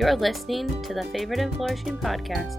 You're listening to the Favorite and Flourishing podcast.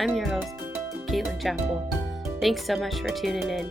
I'm your host, Caitlin Chapel. Thanks so much for tuning in.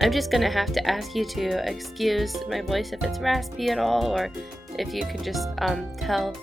I'm just going to have to ask you to excuse my voice if it's raspy at all, or if you can just um, tell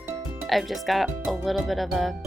I've just got a little bit of a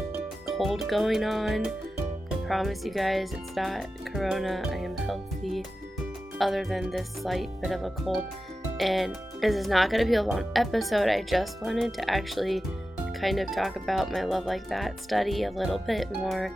cold going on. I promise you guys it's not corona. I am healthy, other than this slight bit of a cold. And this is not going to be a long episode. I just wanted to actually kind of talk about my Love Like That study a little bit more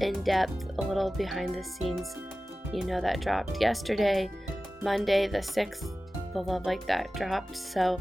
in depth, a little behind the scenes. You know, that dropped yesterday, Monday, the 6th, the Love Like That dropped. So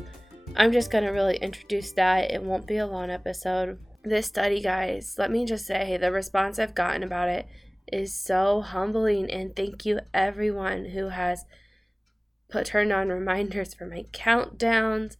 I'm just going to really introduce that. It won't be a long episode. This study, guys, let me just say the response I've gotten about it is so humbling. And thank you, everyone who has put turned on reminders for my countdowns,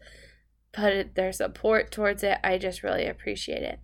put their support towards it. I just really appreciate it.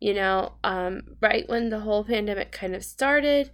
You know, um, right when the whole pandemic kind of started,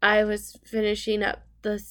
I was finishing up the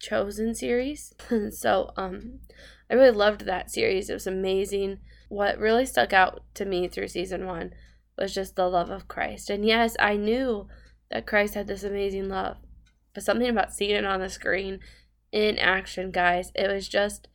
Chosen series. And so um, I really loved that series. It was amazing. What really stuck out to me through season one was just the love of Christ. And yes, I knew that Christ had this amazing love, but something about seeing it on the screen in action, guys. It was just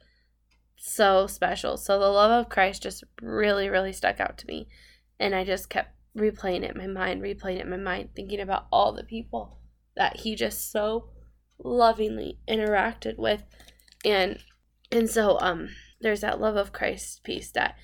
so special. So the love of Christ just really, really stuck out to me. And I just kept replaying it in my mind, replaying it in my mind, thinking about all the people that he just so lovingly interacted with. And and so um there's that love of Christ piece that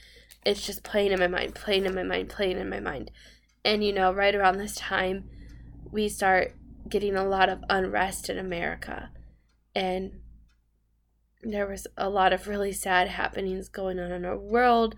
it's just playing in my mind, playing in my mind, playing in my mind. And you know, right around this time we start getting a lot of unrest in America and there was a lot of really sad happenings going on in our world,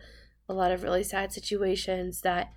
a lot of really sad situations that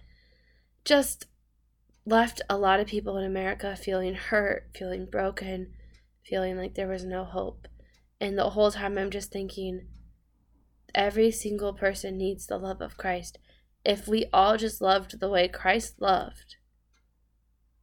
just left a lot of people in America feeling hurt, feeling broken, feeling like there was no hope. And the whole time I'm just thinking, every single person needs the love of Christ. If we all just loved the way Christ loved,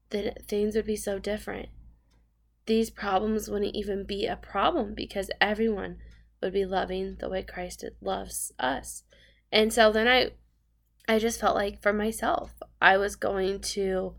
then things would be so different these problems wouldn't even be a problem because everyone would be loving the way Christ loves us. And so then I I just felt like for myself, I was going to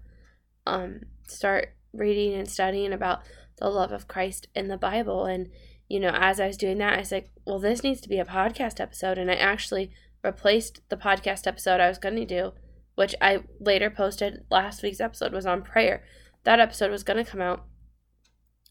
um start reading and studying about the love of Christ in the Bible and you know, as I was doing that, I was like, well, this needs to be a podcast episode and I actually replaced the podcast episode I was going to do, which I later posted last week's episode was on prayer. That episode was going to come out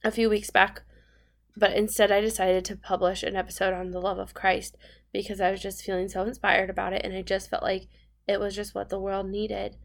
a few weeks back, but instead I decided to publish an episode on the love of Christ because I was just feeling so inspired about it and I just felt like it was just what the world needed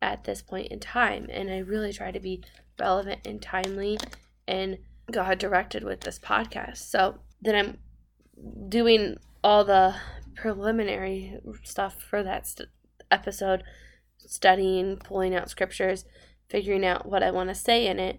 at this point in time. And I really try to be relevant and timely and God directed with this podcast. So then I'm doing all the preliminary stuff for that st- episode, studying, pulling out scriptures, figuring out what I want to say in it.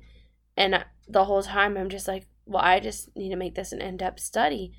And the whole time I'm just like, well, I just need to make this an in depth study.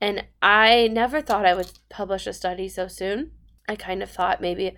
And I never thought I would publish a study so soon. I kind of thought maybe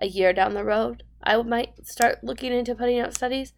a year down the road I might start looking into putting out studies.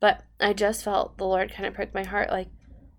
But I just felt the Lord kind of pricked my heart like,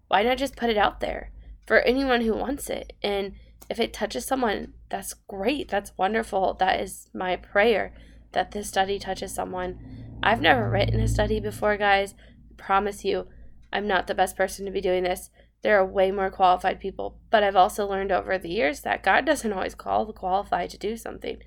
why not just put it out there for anyone who wants it? And if it touches someone, that's great. That's wonderful. That is my prayer that this study touches someone. I've never written a study before, guys. Promise you, I'm not the best person to be doing this. There are way more qualified people. But I've also learned over the years that God doesn't always call the qualified to do something.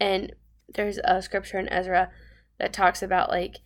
And there's a scripture in Ezra that talks about like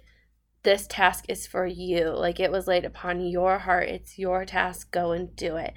this task is for you. Like it was laid upon your heart. It's your task. Go and do it.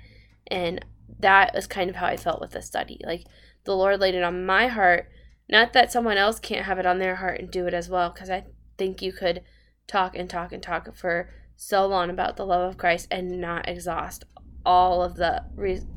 And that was kind of how I felt with the study. Like the Lord laid it on my heart. Not that someone else can't have it on their heart and do it as well, because I think you could talk and talk and talk for so long about the love of Christ and not exhaust all of the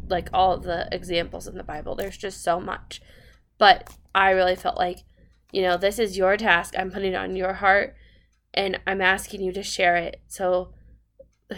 like all of the examples in the Bible. There's just so much. But I really felt like, you know, this is your task. I'm putting it on your heart and I'm asking you to share it. So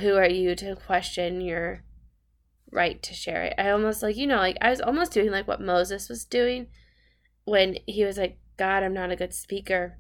who are you to question your right to share it? I almost like, you know, like I was almost doing like what Moses was doing when he was like, God, I'm not a good speaker.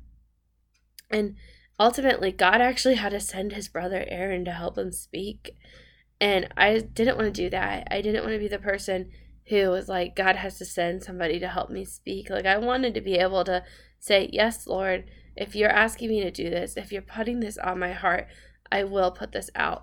And ultimately, God actually had to send his brother Aaron to help him speak. And I didn't want to do that. I didn't want to be the person who was like, God has to send somebody to help me speak. Like, I wanted to be able to say, Yes, Lord, if you're asking me to do this, if you're putting this on my heart, I will put this out.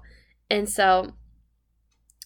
And so,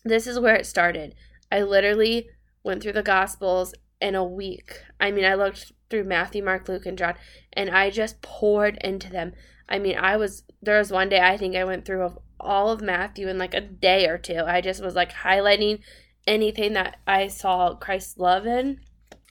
this is where it started. I literally went through the Gospels in a week. I mean, I looked through Matthew, Mark, Luke, and John, and I just poured into them. I mean, I was, there was one day I think I went through all of Matthew in like a day or two. I just was like highlighting anything that I saw Christ's love in.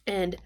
And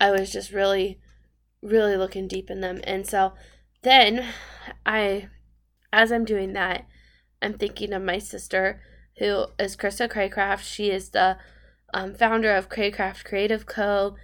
I was just really, really looking deep in them. And so then I, as I'm doing that, I'm thinking of my sister who is Krista Craycraft. She is the um, founder of Craycraft Creative Co.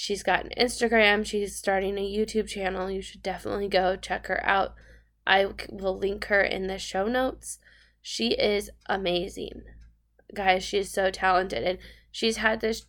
She's got an Instagram. She's starting a YouTube channel. You should definitely go check her out. I will link her in the show notes. She is amazing guys, she's so talented and she's had this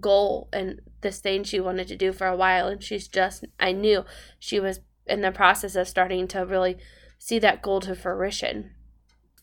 goal and this thing she wanted to do for a while and she's just I knew she was in the process of starting to really see that goal to fruition.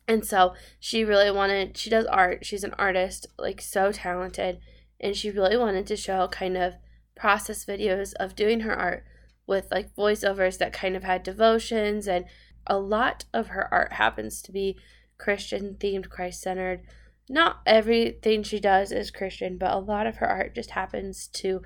And so she really wanted she does art. She's an artist, like so talented, and she really wanted to show kind of process videos of doing her art with like voiceovers that kind of had devotions and a lot of her art happens to be Christian themed, Christ centered not everything she does is Christian, but a lot of her art just happens to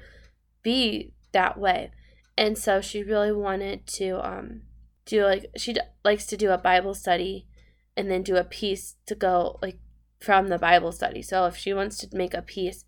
be that way. And so she really wanted to um do like she d- likes to do a Bible study and then do a piece to go like from the Bible study. So if she wants to make a piece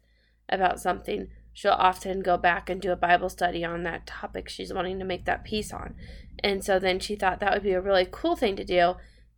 about something, she'll often go back and do a Bible study on that topic she's wanting to make that piece on. And so then she thought that would be a really cool thing to do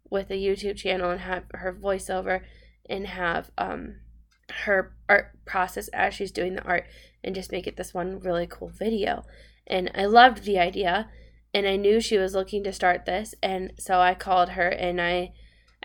with a YouTube channel and have her voiceover and have um, her art process as she's doing the art and just make it this one really cool video. And I loved the idea and I knew she was looking to start this. And so I called her and I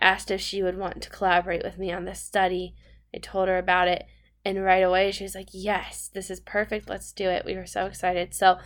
asked if she would want to collaborate with me on this study. I told her about it. And right away, she was like, Yes, this is perfect. Let's do it. We were so excited. So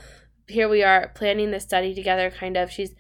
here we are planning the study together, kind of. She's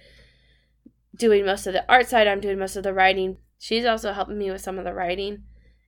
doing most of the art side, I'm doing most of the writing. She's also helping me with some of the writing,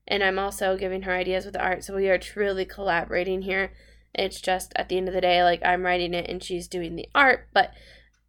and I'm also giving her ideas with the art. So we are truly collaborating here. It's just at the end of the day, like I'm writing it and she's doing the art, but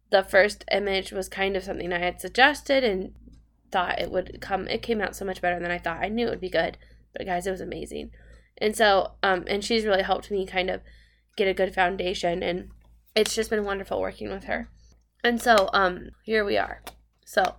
the first image was kind of something I had suggested and thought it would come. It came out so much better than I thought. I knew it would be good, but guys, it was amazing. And so, um, and she's really helped me kind of get a good foundation, and it's just been wonderful working with her. And so, um, here we are. So,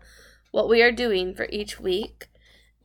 what we are doing for each week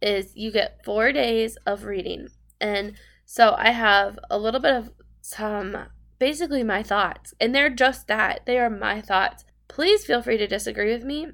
is you get four days of reading. And so I have a little bit of some basically my thoughts, and they're just that. They are my thoughts. Please feel free to disagree with me.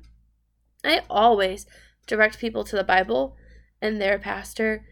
I always direct people to the Bible and their pastor.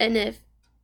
And if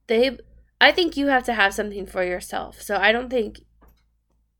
they I think you have to have something for yourself. So I don't think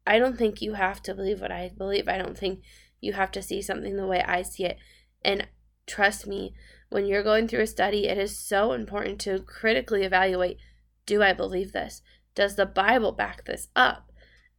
I don't think you have to believe what I believe. I don't think you have to see something the way I see it. And trust me, when you're going through a study, it is so important to critically evaluate do I believe this? Does the Bible back this up?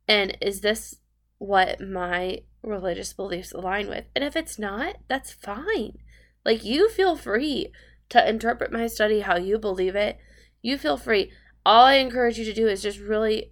And is this what my religious beliefs align with? And if it's not, that's fine. Like, you feel free to interpret my study how you believe it. You feel free. All I encourage you to do is just really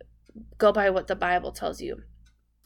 go by what the Bible tells you.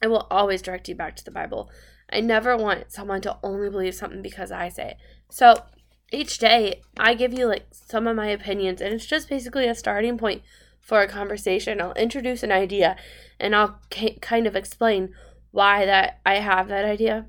I will always direct you back to the Bible. I never want someone to only believe something because I say it. So each day, I give you like some of my opinions, and it's just basically a starting point for a conversation. I'll introduce an idea and I'll ca- kind of explain why that I have that idea,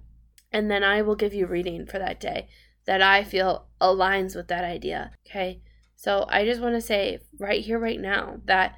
and then I will give you reading for that day that I feel aligns with that idea. Okay? So I just want to say right here right now that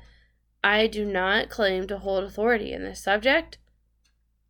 I do not claim to hold authority in this subject.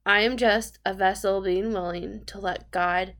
I am just a vessel being willing to let God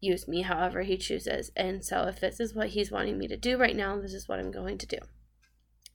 use me however He chooses. And so, if this is what He's wanting me to do right now, this is what I'm going to do.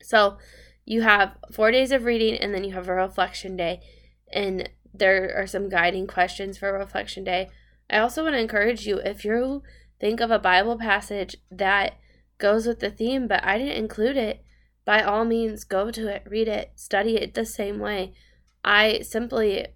So, you have four days of reading, and then you have a reflection day. And there are some guiding questions for reflection day. I also want to encourage you if you think of a Bible passage that goes with the theme, but I didn't include it, by all means, go to it, read it, study it the same way. I simply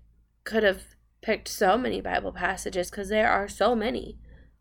could have picked so many Bible passages because there are so many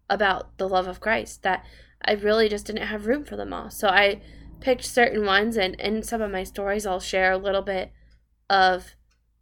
about the love of Christ that I really just didn't have room for them all. So I picked certain ones, and in some of my stories, I'll share a little bit of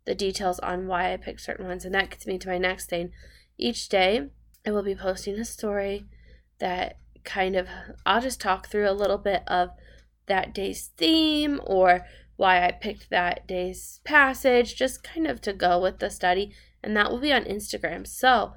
the details on why I picked certain ones. And that gets me to my next thing. Each day, I will be posting a story that kind of, I'll just talk through a little bit of that day's theme or why I picked that day's passage, just kind of to go with the study. And that will be on Instagram. So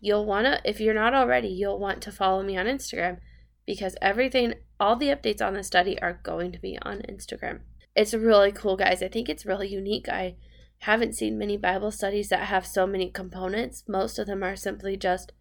you'll want to, if you're not already, you'll want to follow me on Instagram because everything, all the updates on the study are going to be on Instagram. It's really cool, guys. I think it's really unique. I haven't seen many Bible studies that have so many components. Most of them are simply just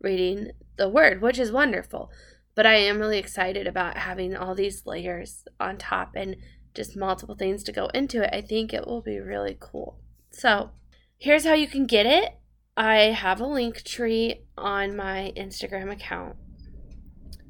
reading the word, which is wonderful. But I am really excited about having all these layers on top and just multiple things to go into it. I think it will be really cool. So, here's how you can get it. I have a link tree on my Instagram account.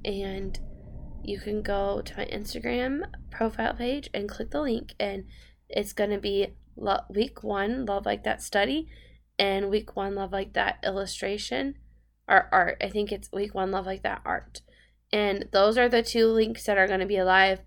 And you can go to my Instagram profile page and click the link, and it's going to be week one, Love Like That study, and week one, Love Like That illustration or art. I think it's week one, Love Like That art. And those are the two links that are going to be alive.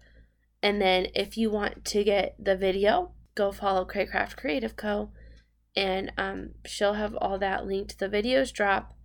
And then if you want to get the video, go follow Craycraft Creative Co. And um, she'll have all that linked. The videos drop,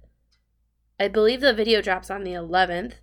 I believe the video drops on the 11th.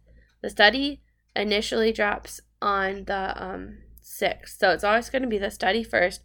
The study initially drops on the um, 6th. So it's always going to be the study first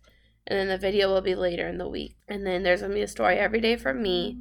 and then the video will be later in the week. And then there's gonna be a story every day from me,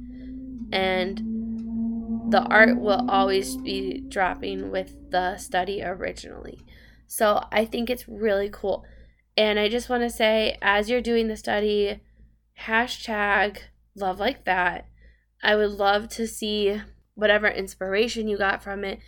and the art will always be dropping with the study originally. So I think it's really cool. And I just want to say, as you're doing the study, hashtag love like that. I would love to see whatever inspiration you got from it.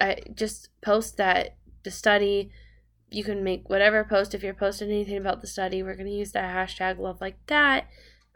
I just post that the study you can make whatever post if you're posting anything about the study. We're going to use that hashtag love like that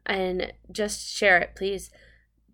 and just share it, please.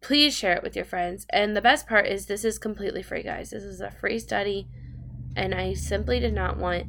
Please share it with your friends. And the best part is this is completely free, guys. This is a free study, and I simply did not want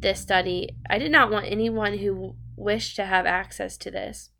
this study. I did not want anyone who wished to have access to this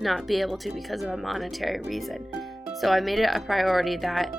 not be able to because of a monetary reason. So I made it a priority that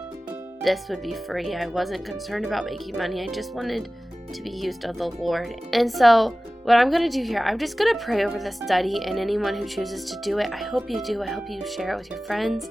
this would be free. I wasn't concerned about making money. I just wanted to be used of the Lord. And so, what I'm going to do here, I'm just going to pray over the study and anyone who chooses to do it. I hope you do. I hope you share it with your friends.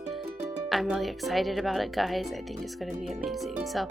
I'm really excited about it, guys. I think it's going to be amazing. So,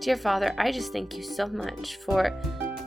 dear Father, I just thank you so much for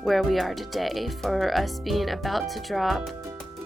where we are today, for us being about to drop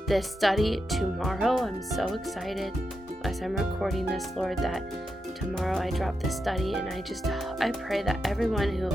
this study tomorrow. I'm so excited as I'm recording this, Lord, that tomorrow I drop this study and I just I pray that everyone who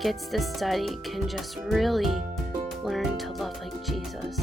gets this study can just really learn to love like Jesus.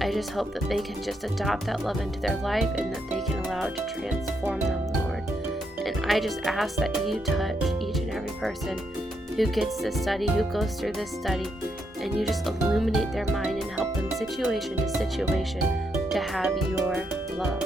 I just hope that they can just adopt that love into their life and that they can allow it to transform them, Lord. And I just ask that you touch each and every person who gets this study, who goes through this study, and you just illuminate their mind and help them situation to situation to have your love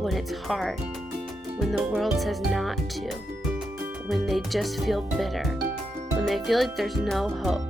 when it's hard, when the world says not to, when they just feel bitter they feel like there's no hope,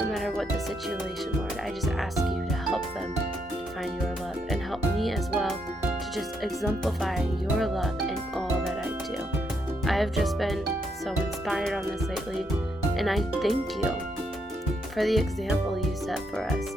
no matter what the situation, Lord, I just ask you to help them to find your love and help me as well to just exemplify your love in all that I do. I have just been so inspired on this lately, and I thank you for the example you set for us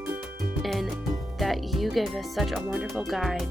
and that you gave us such a wonderful guide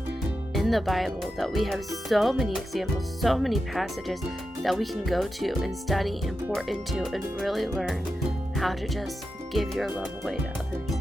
in the Bible that we have so many examples, so many passages that we can go to and study and pour into and really learn how to just give your love away to others.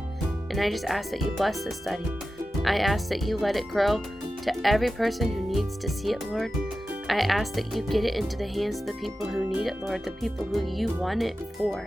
And I just ask that you bless this study. I ask that you let it grow to every person who needs to see it, Lord. I ask that you get it into the hands of the people who need it, Lord, the people who you want it for.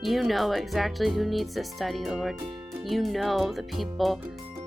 You know exactly who needs this study, Lord. You know the people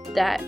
that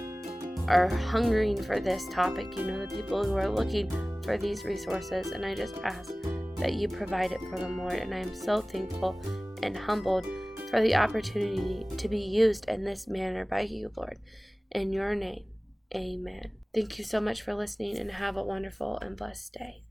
are hungering for this topic, you know, the people who are looking for these resources. And I just ask that you provide it for them, Lord. And I am so thankful and humbled for the opportunity to be used in this manner by you, Lord. In your name, amen. Thank you so much for listening and have a wonderful and blessed day.